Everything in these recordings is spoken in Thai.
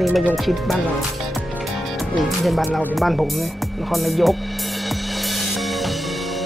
นี่มายงชิดบ้านเราอุ้ยไม่ใช่บ้านเราเป็นบ้านผมเลยนครนายก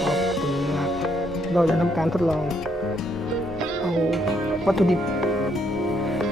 ขอบคุณมากเราจะทำการทดลอง เอาวัตถุดิบ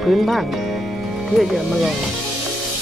พื้นบ้านเพื่อจะมาลอง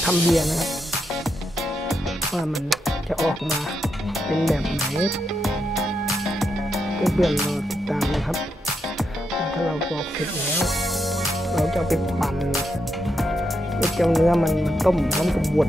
ทำเบียร์นะครับว่ามันจะออกมาเป็นแบบไหนเพื่อนๆรอติดตามนะครับ ถ้าเราปอกเสร็จแล้ว เราจะไปปั่น เพื่อจะเอาเนื้อมันต้มน้ำกับบด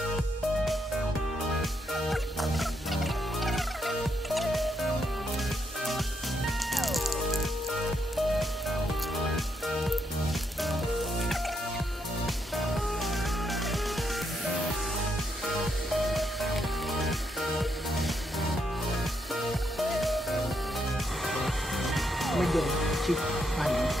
medyo cheap finance.